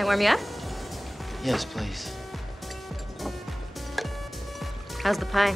Can I warm you up? Yes, please. How's the pie?